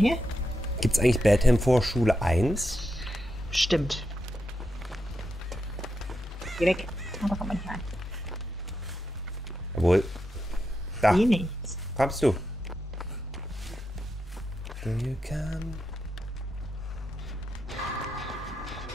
Okay. Gibt es eigentlich Badham Vorschule 1? Stimmt. Geh weg. Da kommt man nicht rein. Jawohl. Da, Geh nichts. kommst du. Do you come?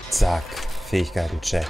Zack, Fähigkeiten check.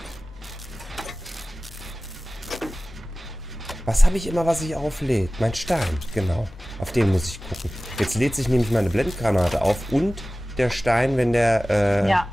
Was habe ich immer, was sich auflädt? Mein Stein, genau. Auf den muss ich gucken. Jetzt lädt sich nämlich meine Blendgranate auf und der Stein, wenn der äh, Ja.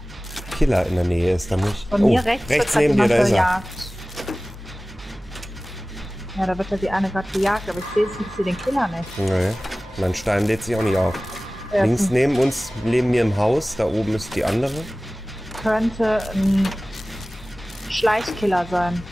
Killer in der Nähe ist. Da muss ich. Von oh, mir rechts, rechts wird neben dir, da ist er. Ja, da wird ja die eine gerade gejagt, aber ich sehe jetzt nicht, sie den Killer nicht. Nee, mein Stein lädt sich auch nicht auf. Ja, Links hm. neben uns, neben mir im Haus, da oben ist die andere. Könnte ein Schleichkiller sein.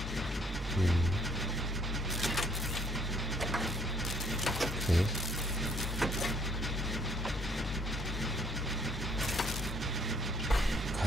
Okay.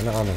Keine Ahnung.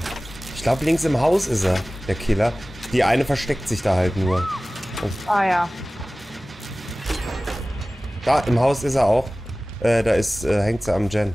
Ich glaube, links im Haus ist er, der Killer. Die eine versteckt sich da halt nur. Ah ja. Da, im Haus ist er auch. Äh, da ist, äh, hängt sie am Gen.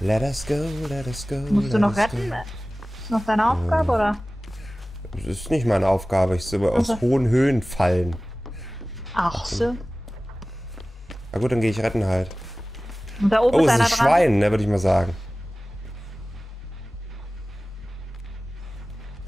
Let us go, let us go. Musst du noch retten? go. Ist noch deine Aufgabe, oder? Das ist nicht meine Aufgabe. Ich soll aus Also- hohen Höhen fallen. Ach so. Na gut, dann gehe ich retten halt. Und da oben Oh, ist ist ein. Schwein, ne, würde ich mal sagen.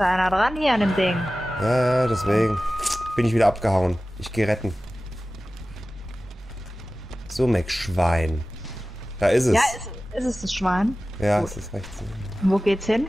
Da einer dran hier an dem Ding. Ja, deswegen bin ich wieder abgehauen. Ich gehe retten. So, Mac Schwein. Da ist es. Ja, ist, ist es das Schwein? Ja, Gut. es ist rechts. Wo geht's hin?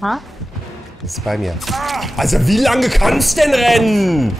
Ha? Es ist bei mir. Also, wie lange kannst denn rennen?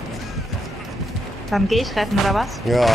Dann gehe ich retten, oder was? Ja.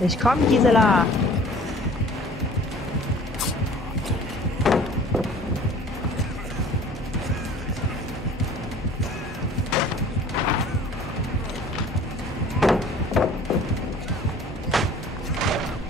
Ich komm, Gisela.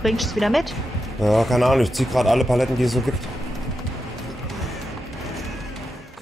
Bringst du es wieder mit? Ja, keine Ahnung. Ich ziehe gerade alle Paletten, die es so gibt.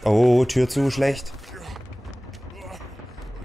Oh, Tür zu, schlecht.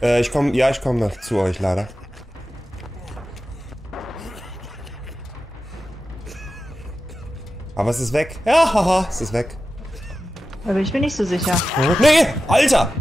Äh, ich komme, ja, ich komme zu euch leider. Aber es ist weg. Ja, haha, es ist weg. Da bin ich mir nicht so sicher. Nee, Alter!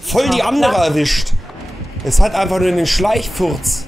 Voll die Ach, andere klar. erwischt. Es hat einfach nur den Schleichfurz.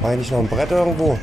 War hier nicht noch ein Brett irgendwo?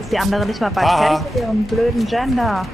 Ist die andere nicht mal bald Aha. fertig mit ihrem blöden Gender?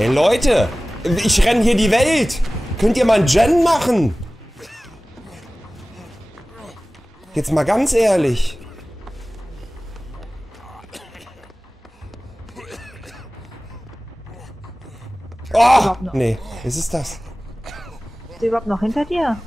Ey Leute, ich renn hier die Welt. Könnt ihr mal einen Gen machen? Jetzt mal ganz ehrlich. Oh, nee, ist es das? Ist die überhaupt noch hinter dir?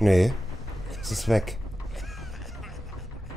Nee, es ist weg.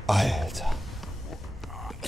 Alter.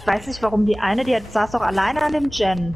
Ich weiß nicht, warum die eine, die hat- saß doch alleine an dem Gen.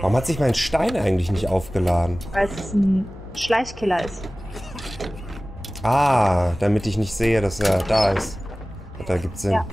Warum hat sich mein Stein eigentlich nicht aufgeladen? Weil es ein Schleichkiller ist. Ah, damit ich nicht sehe, dass er da ist. Da gibt's Sinn. Ja.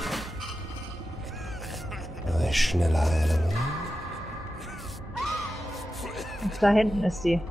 Ah, schneller, Alter. Und da hinten ist sie.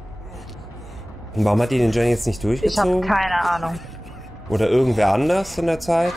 Und warum hat die den Jen jetzt nicht Ich habe durchgezogen? keine Ahnung. Oder irgendwer anders in der Zeit?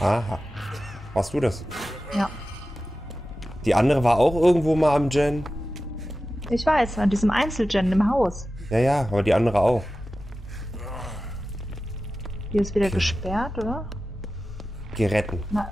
Aha. Warst du das? Ja. Die andere war auch irgendwo mal am Gen? Ich weiß, an diesem Einzelgen im Haus. Ja, ja, aber die andere auch. Die ist wieder gesperrt, oder? Geh retten. Na,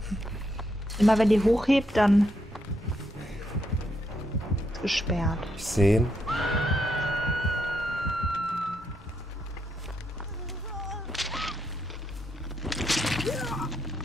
immer wenn die hochhebt, dann gesperrt. Ich sehe ihn.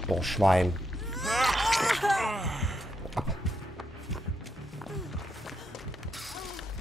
Boah, Schwein.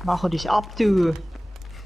Mache dich ab, du.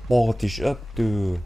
Boah, dich ab, du.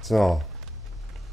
So.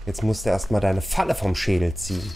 Jetzt musst du erstmal deine Falle vom Schädel ziehen.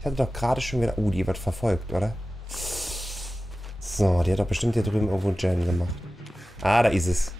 Ich hatte doch gerade schon wieder... Uh, die wird verfolgt, oder? So, die hat doch bestimmt hier drüben irgendwo Gen gemacht. Ah, da ist es.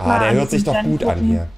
Ah, der an hört sich doch Gen gut an gucken. hier.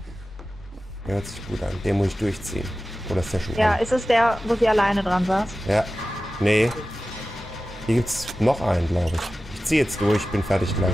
Der hört sich gut an. Den muss ich durchziehen. Oder ist der schon Ja, an? ist es der, wo sie alleine dran saß? Ja. Nee. Hier gibt's noch einen, glaube ich. Ich ziehe jetzt durch, bin fertig gleich.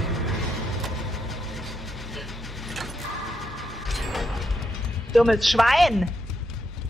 Dummes Schwein!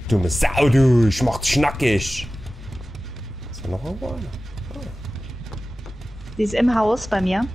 Dumme Sau, du. Ich mach's schnackig. Ist da noch irgendwo einer? Sie ist im Haus bei mir.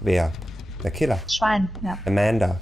Wer? Der Killer. Schwein, ja. Amanda.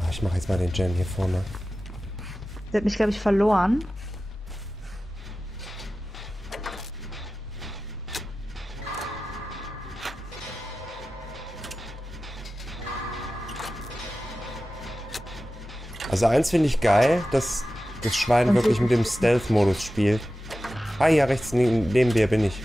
Ah, ich mache jetzt mal den Gen hier vorne. Sie hat mich, glaube ich, verloren. Also eins finde ich geil, dass das Schwein Und wirklich mit dem Stealth-Modus spielt. Ah, hier rechts neben, neben dir bin ich.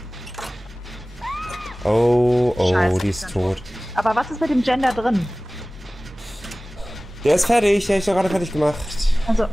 Oh, oh, Scheiße, die ist tot. Aber was ist mit dem Gender drin? Der ist fertig, der ist doch gerade fertig gemacht. Also,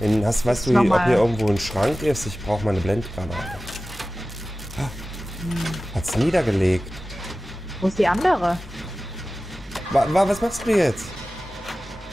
In, hast, weißt du, ob hier irgendwo ein Schrank ist? Ich brauche meine Blendgranate. Ah, Hat's niedergelegt. wo ist die andere? Wa, wa, was machst du jetzt?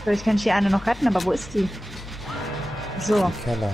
Vielleicht kann ich die eine noch retten, aber wo ist die? So, Keller.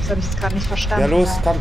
das habe ich jetzt gerade nicht verstanden. Ja, los, komm.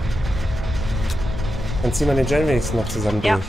Dann ziehen wir den Gen wenigstens noch zusammen Ja. durch.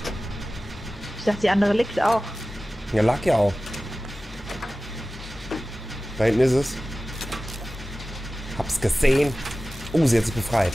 Ich dachte, die andere liegt auch. Ja, lag ja auch. Da hinten ist es. Hab's gesehen. Oh, sie hat sich befreit.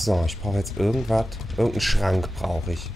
So, ich brauche jetzt irgendwas. Irgendeinen Schrank brauche ich.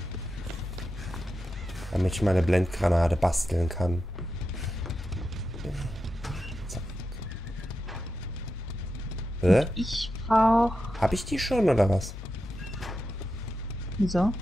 Damit ich meine Blendgranate basteln kann. Zack. Hä? Ich brauche. Hab ich die schon oder was? Wieso?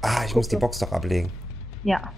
Ah, ich muss die. Box doch ablegen. Ja.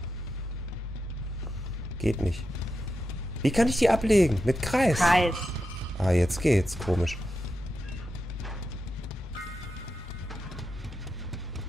Geht nicht. Wie kann ich die ablegen? Mit Kreis? Kreis. Ah, jetzt geht's. Komisch.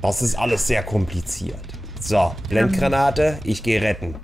Das ist alles sehr kompliziert. So, Blendgranate, ich gehe retten.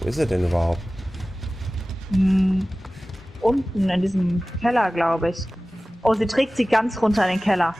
Wo ist er denn überhaupt? Unten in diesem Keller, glaube ich. Oh, sie trägt sie ganz runter in den Keller.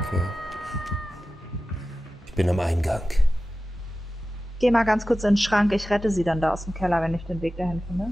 Okay. Ich bin am Eingang. Geh mal ganz kurz in den Schrank. Ich rette sie dann da aus dem Keller, wenn ich den Weg dahin finde.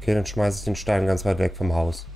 Okay, dann schmeiße ich den Stein ganz weit weg vom Haus.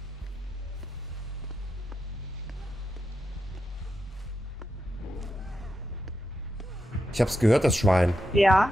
Ich hab's gehört, das Schwein. Ja.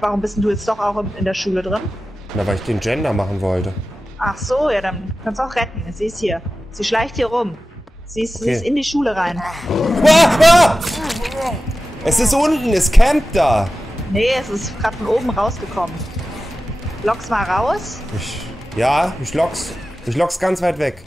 Warum bist denn du jetzt doch auch in der Schule drin? Na, weil ich den Gender machen wollte. Ach so, ja, dann kannst du auch retten. Sie ist hier. Sie schleicht hier rum. Sie ist, sie Okay. ist in die Schule rein. Ah, ah! Es ist unten, es campt da. Nee, es ist gerade von oben rausgekommen. Lock's mal raus. Ich, ja, ich lock's. Ich lock's ganz weit weg.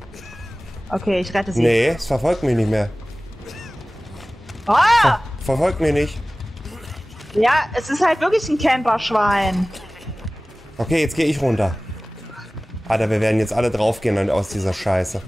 Okay, ich rette sie. Nee, es verfolgt mich nicht mehr. Ah! Verfolgt mich nicht. Ja, es ist halt wirklich ein Camperschwein. Okay, jetzt gehe ich runter. Alter, wir werden jetzt alle draufgehen und aus dieser Scheiße.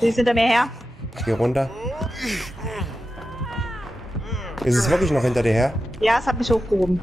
Sie ist hinter mir her. Ich geh runter. Ist es wirklich noch hinter dir her? Ja, es hat mich hochgehoben.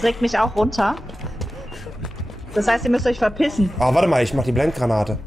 Trägt mich auch runter. Das heißt, ihr müsst euch verpissen. Ah, warte mal, ich mach die Blendgranate.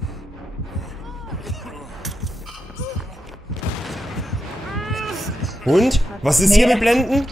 Und? Was ist hier Nee. mit Blenden?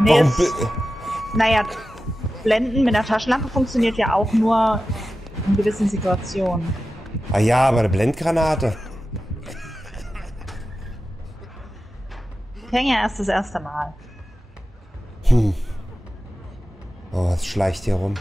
Nee, Warum? bi- naja, Blenden mit einer Taschenlampe funktioniert ja auch nur in gewissen Situationen. Ah ja, aber eine Blendgranate. Ich hänge ja erst das erste Mal. Oh, es schleicht hier rum.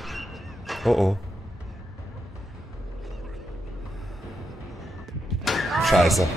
Oh oh. Scheiße.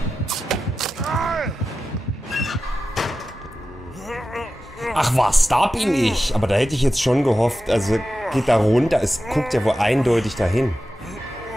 Ach was, da bin ich. Aber da hätte ich jetzt schon gehofft, also geht da runter, es guckt ja wohl eindeutig dahin.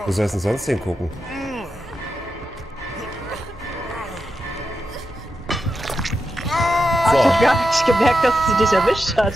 Wo soll es denn sonst hingucken? Ich hab gar nicht gemerkt, dass sie dich erwischt hat.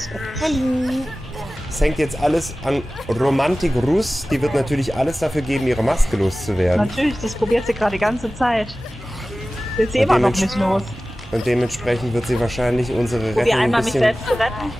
Es hängt jetzt alles an Romantik Russ. Die wird natürlich alles dafür geben, ihre Maske loszuwerden. Natürlich, das probiert sie gerade die ganze Zeit. Will sie Und immer noch nicht los. Und dementsprechend wird sie wahrscheinlich unsere Rettung ein einmal mich bisschen... selbst zu retten.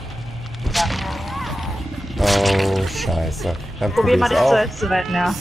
Oh, scheiße. Dann Probier mal ich dich auch. selbst zu retten, ja.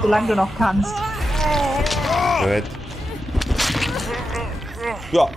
Solange du noch kannst. Gut. Ja,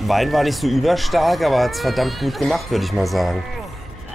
Wein war nicht so überstark, aber hat's verdammt gut gemacht, würde ich mal sagen.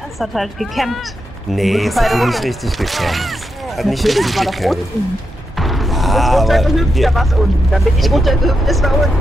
Es hat halt gekämpft. Nee, es hat nicht richtig gekämpft. Hat nicht Natürlich, richtig war doch gekämpft. Ja, Das aber runtergehüpft, da war's unten. Dann bin ich runtergehüpft, das war unten.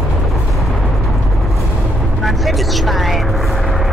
Mein fettes Schwein.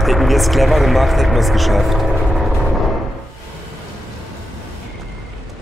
hätten wir es clever gemacht, hätten wir es geschafft.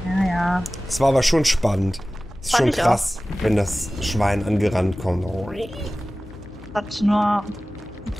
Ja, ja. Es war aber schon spannend. Ist Fand schon krass, wenn das Schwein angerannt kommt. Hat nur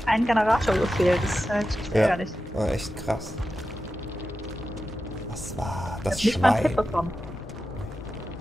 ein Generator gefehlt. Das ist halt echt Ja, ärgerlich. war echt krass. Was war das Tipp Schwein?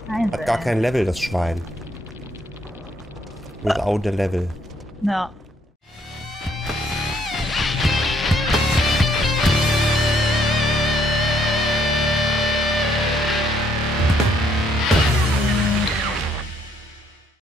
Hat gar kein Level, das Schwein. Without a level. Ja.